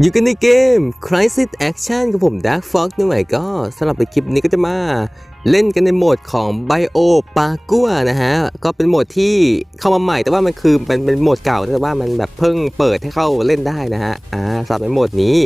อยู่กันในเกม Crisis Action กับผม Dark Fox นี่หมายก็สำหรับในคลิปนี้ก็จะมาเล่นกันในโหมดของ Bio p a g u a นะฮะ ก็เป็นโหมดที่เข้ามาใหม่ แต่ว่ามันคือเป็นเป็นโหมดเก่าแต่ว่ามันแบบเพิ่งเปิดให้เข้าเล่นได้นะฮะ อ่าสำหรับในโหมดนี้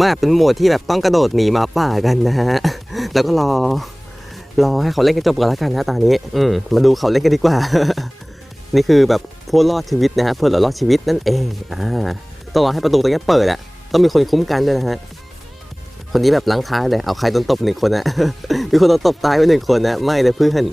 มาเป็นโหมดที่แบบต้องกระโดดหนีมาป่ากันนะฮะ แล้วก็รอ รอให้เขาเล่นกันจบก่อนแล้วกันนะตอนนี้ อืมมาดูเขาเล่นกันดีกว่า นี่คือแบบผู้รอดชีวิตนะฮะเพื่อรอดชีวิตนั่นเอง อ่าต้องรอให้ประตูตรงนี้เปิดอะ ต้องมีคนคุ้มกันด้วยนะฮะ คนนี้แบบล้างท้ายเลย เอาใครโดนตบหนึ่งคนอะมีคนโดนตบตายไปหนึ่งคนนะ ไม่เลยเพื่อน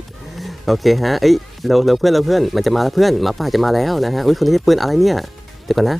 โอเคฮะ เอ้ย เราเราเพื่อนเราเพื่อน มันจะมาแล้วเพื่อน หมาป่าจะมาแล้วนะฮะ อุ้ยคนนี้ใช้ปืนอะไรเนี่ย เดี๋ยวก่อนนะ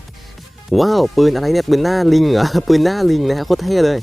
ว้าว ปืนอะไรเนี่ย ปืนหน้าลิงเหรอ ปืนหน้าลิงนะฮะ โคตรเท่เลย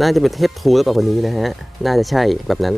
น่าจะเป็นเทพทูหรือเปล่าคนนี้นะฮะ น่าจะใช่แบบนั้น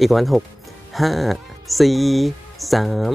อีกวันหก ห้า สี่ สาม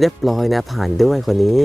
เรียบร้อยนะ ผ่านด้วยคนนี้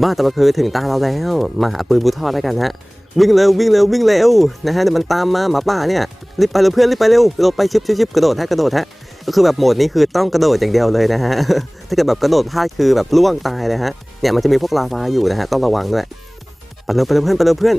บ้าแต่ว่าคือถึงตาเราแล้ว มาหาปืนบูทอดแล้วกันฮะวิ่งเร็ววิ่งเร็ววิ่งเร็วนะฮะเดี๋ยวมันตามมาหมาป่าเนี่ยรีบไปเร็วเพื่อนรีบไปเร็วกระโดดไปชิบชิบชิบกระโดดฮะกระโดดฮะก็คือแบบโหมดนี้คือต้องกระโดดอย่างเดียวเลยนะฮะถ้าเกิดแบบกระโดดพลาดคือแบบล่วงตายเลยฮะเนี่ยมันจะมีพวกลาวาอยู่นะฮะต้องระวังด้วยไปเร็วไปเร็วเพื่อนไปเร็วเพื่อน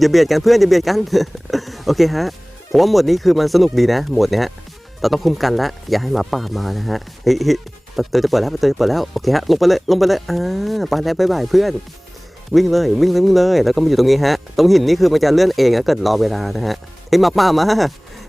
อย่าเบียดกันเพื่อนอย่าเบียดกันโอเคฮะผมว่าโหมดนี้คือมันสนุกดีนะโหมดเนี้ยเราต้องคุมกันละอย่าให้หมาป่ามานะฮะเฮ้ย ประตูจะเปิดแล้วประตูจะเปิดแล้วโอเคฮะลงไปเลยลงไปเลยอ่าไปแล้วบายบายเพื่อน วิ่งเลยวิ่งเลยวิ่งเลยแล้วก็มาอยู่ตรงนี้ฮะตรงหินนี่คือมันจะเลื่อนเองแล้วเกิดรอเวลานะฮะเฮ้ยมาป่ามา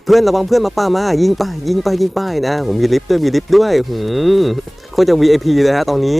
เพื่อนระวังเพื่อนมาป่ามายิงไปยิงไปยิงไปนะผมมีลิฟต์ด้วยมีลิฟต์ด้วยหืมโคตรจะ VIP เลยฮะตอนนี้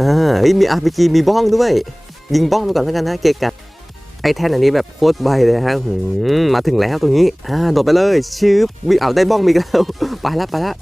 อ่าเฮ้ยมี RPG มีบ้องด้วย ยิงบ้องไปก่อนแล้วกันนะเกะกัดไอแท่นอันนี้แบบโคตรใบเลยฮะหืมมาถึงแล้วตรงนี้อ่าโดดไปเลยชืบวิ่งเอาได้บ้องมีแล้วไปละไปละ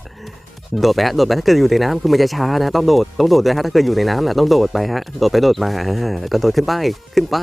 โดดไปฮะโดดไปถ้าเกิดอยู่ในน้ำคือมันจะช้านะต้องโดดต้องโดดด้วยฮะถ้าเกิดอยู่ในน้ำน่ะต้องโดดไปฮะโดดไปโดดมาอ่าก็โดดขึ้นไปขึ้นไป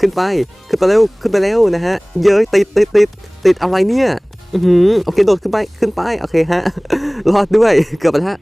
ขึ้นไปขึ้นไปเร็วขึ้นไปเร็วนะฮะเย้ยติดติดติดติดอะไรเนี่ยอือหือโอเคโดดขึ้นไปขึ้นไปโอเคฮะรอดด้วยเกือบไปแล้ว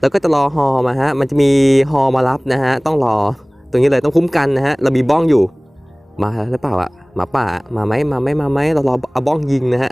แล้วก็จะรอฮอมาฮะมันจะมีฮอมารับนะฮะต้องรอตรงนี้เลยต้องคุ้มกันนะฮะเรามีบ้องอยู่ มาหรือเปล่าอะหมาป่ามาไหมมาไหมมาไหมเรารอเอาบ้องยิงนะฮะ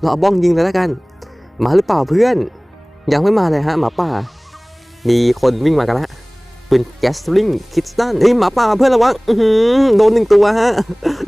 เราเอาบ้องยิงเลยแล้วกัน มาหรือเปล่าเพื่อน ยังไม่มาเลยฮะหมาป่า มีคนวิ่งมากันแล้วปืนแก๊สลิงคิดตันเฮ้ยหมาป่ามาเพื่อนระวังโดนหนึ่งตัวฮะ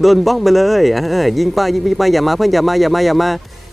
โดนบ้องไปเลยยิงไปยิงไปอย่ามาเพื่อนอย่ามาอย่ามาอย่ามา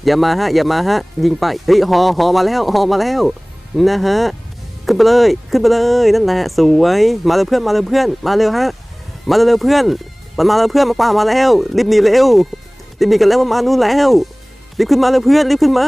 อย่ามาฮะอย่ามาฮะยิงไปเฮ้ยฮอฮอมาแล้วฮอมาแล้วนะฮะขึ้นไปเลยขึ้นไปเลยนั่นแหละสวยมาเลยเพื่อนมาเลยเพื่อนมาเร็วฮะมาเร็วเพื่อนมันมาแล้วเพื่อนหมาป่ามาแล้วรีบหนีเร็วรีบหนีกันแล้วมันมานู่นแล้วรีบขึ้นมาเลยเพื่อนรีบขึ้นมา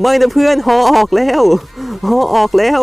ไม่นะเพื่อนฮอออกแล้วฮอออกแล้ว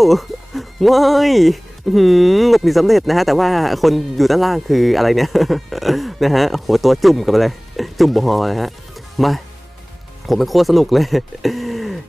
ไม่อื้อหือหลบหนีสำเร็จนะฮะแต่ว่าคนอยู่ด้านล่างคืออะไรเนี่ยนะฮะโอ้โหตัวจุ่มกับอะไรจุ่มบอนะฮะมาผมเป็นโคตรสนุกเลย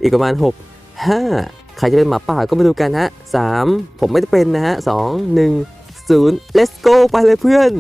อีกประมาณ 6 5 ใครจะเป็นหมาป่าก็มาดูกันฮะ 3 ผมไม่ได้เป็นนะฮะ 2 1 0 let's go ไปเลยเพื่อน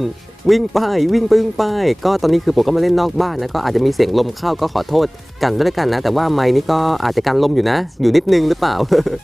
วิ่งไปวิ่งไปวิ่งไป ก็ตอนนี้คือผมก็มาเล่นนอกบ้านนะก็อาจจะมีเสียงลมเข้าก็ขอโทษกันด้วยกันนะ แต่ว่าไม้นี้ก็อาจจะกันลมอยู่นะ อยู่นิดนึงหรือเปล่า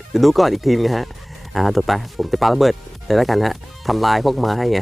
เดี๋ยวดูก่อนอีกทีนะฮะอ่าโดดไปผมจะปาระเบิดเลยแล้วกันฮะทำลายพวกไม้ไง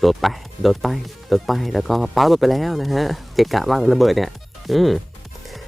โดดไปโดดไปโดดไปแล้วก็ปาระเบิดไปแล้วนะฮะเกะกะมากระเบิดเนี่ย อืม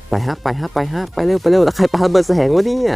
ไปฮะไปฮะไปฮะไปเร็วไปเร็วแล้วใครปาระเบิดแสงวะเนี่ย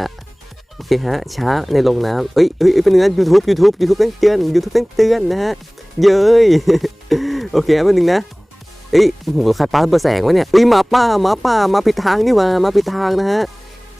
โอเคฮะ ช้าในลงน้ำเอ้ยเอ้ยเป็นเนื้อ YouTube YouTube YouTube ต้องเตือน YouTube ต้องเตือนนะฮะ เย้ย โอเคเป็นหนึ่งนะเอ้ยโหใครปาระเบิดแสงวะเนี่ยเอ้ยหมาป่าหมาป่ามาผิดทางนี่ว่ามาผิดทางนะฮะ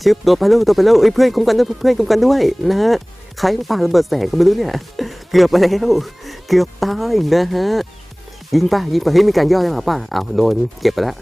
ชึบโดดไปเร็วโดดไปเร็วเอ้ยเพื่อนคุ้มกันด้วยเพื่อนคุ้มกันด้วยนะฮะใครปาระเบิดแสงก็ไม่รู้เนี่ย เกือบไปแล้ว เกือบตายนะฮะยิงป่ะยิงป่ะเฮ้ยมีการย่อได้มาป่ะอ้าวโดนเก็บไปแล้ว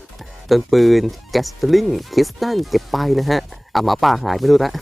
โดนปืนแกสตลิงคิสตันเก็บไปนะฮะ อะหมาป่าหายไปดูละ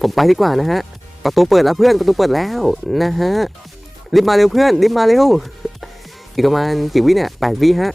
ผมไปดีกว่านะฮะ ประตูเปิดแล้วเพื่อน ประตูเปิดแล้วนะฮะ รีบมาเร็วเพื่อน รีบมาเร็ว อีกประมาณกี่วิเนี่ยแปดวิฮะ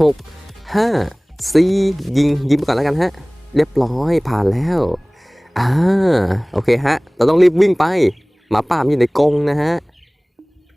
หกห้าสี่ยิงยิงไปก่อนแล้วกันฮะ เรียบร้อยผ่านแล้ว อ่า โอเคฮะ เราต้องรีบวิ่งไป หมาป่ามนอยู่ในกรงนะฮะ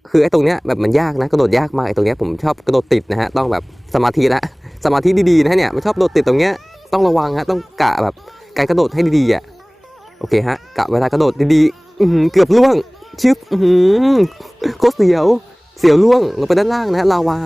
คือไอ้ตรงเนี้ยแบบมันยากนะ กระโดดยากมากไอ้ตรงเนี้ยผมชอบกระโดดติดนะฮะ ต้องแบบสมาธิละ สมาธิดีๆนะเนี่ย มันชอบกระโดดติดตรงเนี้ย ต้องระวังฮะ ต้องกะแบบ การกระโดดให้ดีๆอะโอเคฮะกะเวลากระโดดดีๆเกือบล่วงชึบโคตรเสียว เสียวล่วงลงไปด้านล่างนะฮะลาวา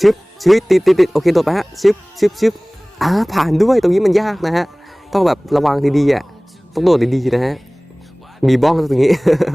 ชึบชึบติดติดติดโอเคโดดไปฮะชึบชึบชึบอ่าผ่านด้วยตรงนี้มันยากนะฮะต้องแบบระวังดีๆอะต้องโดดดีๆนะฮะมีบ้องตรงนี้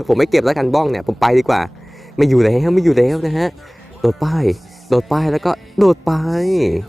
ผมไม่เก็บแล้วกันบ้องเนี่ยผมไปดีกว่า ไม่อยู่แล้วไม่อยู่แล้วนะฮะโดดป้ายโดดป้ายแล้วก็โดดไป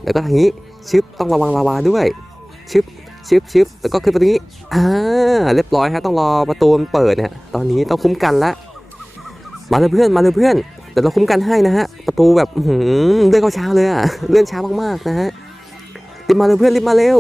แล้วก็ทางนี้ชึบต้องระวังลาวาด้วยชึบ ชึบชึบแล้วก็ขึ้นไปตรงนี้อ่าเรียบร้อยฮะต้องรอประตูมันเปิดเนี่ยตอนนี้ต้องคุ้มกันละมาเลยเพื่อนมาเลยเพื่อนเดี๋ยวเราคุ้มกันให้นะฮะประตูแบบหือเลื่อนเข้าช้าเลยอะเลื่อนช้ามากๆนะฮะรีบมาเลยเพื่อนรีบมาเร็ว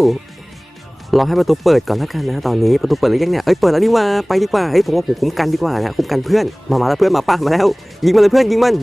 รอให้ประตูเปิดก่อนแล้วกันนะตอนนี้ประตูเปิดแล้วยังเนี่ยเอ้ยเปิดแล้วนี่ว่าไปดีกว่าเฮ้ยผมว่าผมคุ้มกันดีกว่านะคุ้มกันเพื่อนมามาแล้วเพื่อนมาป้ามาแล้ว ยิงมาเลยเพื่อนยิงมัน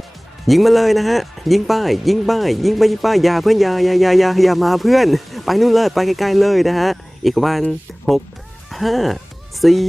ยิงมาเลยนะฮะยิงป้ายยิงป้ายยิงไปยิงป้ายยาเพื่อนยายาอย่ายายามาเพื่อน ไปนู่นเลยไปไกลๆเลยนะฮะ อีกประมาณหกห้าสี่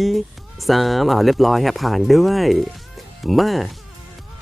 สามอ่าเรียบร้อยฮะผ่านด้วย มา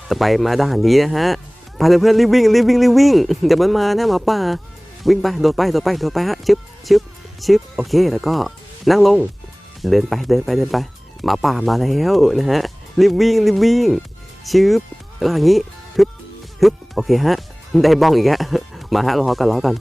ต่อไปมาด่านนี้นะฮะไปเลยเพื่อนรีบวิ่งรีบวิ่งรีบวิ่งเดี๋ยวมันมานะหมาป่าวิ่งไปโดดไปโดดไปโดดไปฮะชึบชึบชึบโอเคแล้วก็นั่งลง เดินไปเดินไปเดินไปหมาป่ามาแล้วนะฮะรีบวิ่งรีบวิ่งชึบแล้วอย่างนี้ฮึบฮึบโอเคฮะได้บ้องอีกฮะมาฮะรอกันรอกัน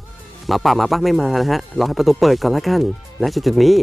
หมาป่าหมาป่าไม่มานะฮะรอให้ประตูเปิดก่อนละกันนะจุดจุดๆนี้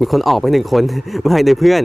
มีคนออกไปหนึ่งคนไม่ได้เพื่อน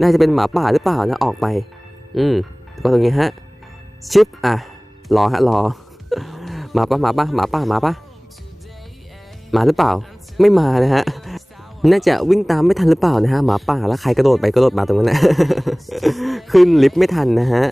น่าจะเป็นหมาป่าหรือเปล่านะออกไป อืมก็ตรงนี้ฮะชึบอะรอฮะรอหมาป่าหมาป่าหมาป่าหมาป่ามาหรือเปล่า ไม่มานะฮะน่าจะวิ่งตามไม่ทันหรือเปล่านะฮะหมาป่าแล้วใครกระโดดไปกระโดดมาตรงนั้นนะขึ้นลิฟต์ไม่ทันนะฮะ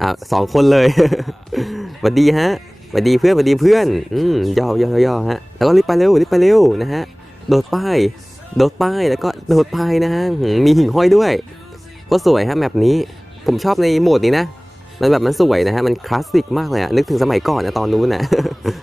อ่าสองคนเลยหวัดดีฮะ วัดดีเพื่อนหวัดดีเพื่อน อืมย่อย่อย่อฮะ แล้วก็รีบไปเร็วรีบไปเร็วนะฮะ โดดป้าย โดดป้าย แล้วก็โดดป้ายนะฮะ มีหิ่งห้อยด้วยก็สวยฮะแบบนี้ ผมชอบในโหมดนี้นะ มันแบบมันสวยนะฮะ มันคลาสสิกมากเลยอะนึกถึงสมัยก่อนนะตอนนู้นนะ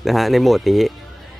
นะฮะ ในโหมดนี้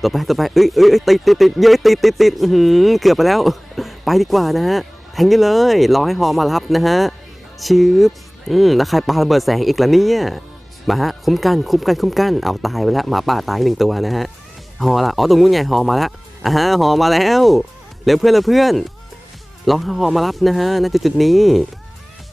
ต่อไปต่อไปเอ้ยเอ้ยเอ้ยติดติดติดเย้ยติดติดติดเกือบไปแล้ว ไปดีกว่านะฮะ แทงกันเลย รอให้ฮอมารับนะฮะ ชืบอืมแล้วใครปาระเบิดแสงอีกล่ะเนี่ย มาฮะคุ้มกันคุ้มกันคุ้มกันเอาตายไปแล้วหมาป่าตายหนึ่งตัวนะฮะฮอละอ๋อตรงนู้นไงฮอมาแล้วอ่าฮะฮอมาแล้วเร็วเพื่อนเร็วเพื่อนรอให้ฮอมารับนะฮะณจุดจุดนี้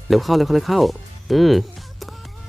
เร็วเข้าเร็วเข้าเร็วเข้า อืม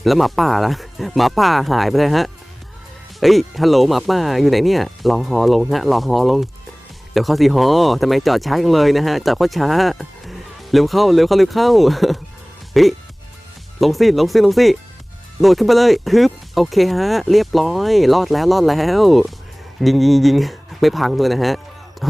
แล้วหมาป่าละหมาป่าหายไปเลยฮะเอ้ยฮัลโหลหมาป่าอยู่ไหนเนี่ยรอฮอลงฮะรอฮอลงเดี๋ยวเข้าสิฮอทำไมจอดช้าจังเลยนะฮะจอดโคตรช้าเร็วเข้าเร็วเข้าเร็วเข้าเฮ้ยลงสิลงสิลงสิ โดดขึ้นไปเลยฮึบโอเคฮะ เรียบร้อยรอดแล้วรอดแล้ว ยิงยิงยิงไม่พังด้วยนะฮะ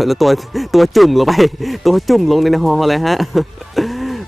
แล้วตัวตัวจุ่มลงไป ตัวจุ่มลงในฮอเลยฮะ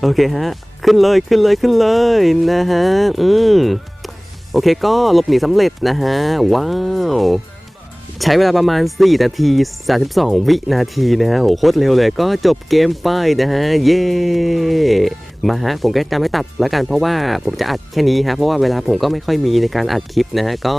โอเคฮะ ขึ้นเลยขึ้นเลยขึ้นเลยนะฮะ อืม โอเคก็หลบหนีสำเร็จนะฮะ ว้าว ใช้เวลาประมาณ 4 นาที 32 วินาทีนะฮะโหโคตรเร็วเลยก็จบเกมไฟนะฮะ เย้ มาฮะ ผมก็จะไม่ตัดแล้วกันเพราะว่าผมจะอัดแค่นี้ฮะ เพราะว่าเวลาผมก็ไม่ค่อยมีในการอัดคลิปนะฮะ ก็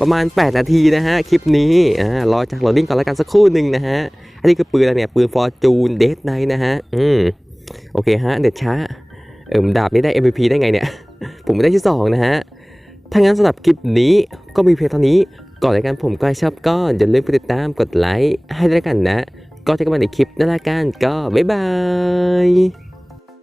ประมาณ 8 นาทีนะฮะ คลิปนี้อ่ารอจากโหลดดิ้งก่อนแล้วกันสักครู่หนึ่งนะฮะ อันนี้คือปืนอะไรเนี่ย ปืนฟอร์จูนเดทไนนะฮะ อืม โอเคฮะ เด็ดช้า เอิมดาบนี้ได้ MVP ได้ไงเนี่ย ผมไม่ได้ที่สองนะฮะถ้างั้นสำหรับคลิปนี้ก็มีเพียงเท่านี้ ก่อนรายการผมก็ชอบก็อย่าลืมกดติดตามกดไลค์ให้ด้วยกันนะ ก็เจอกันใหม่ในคลิปหน้าละกันก็บ๊ายบาย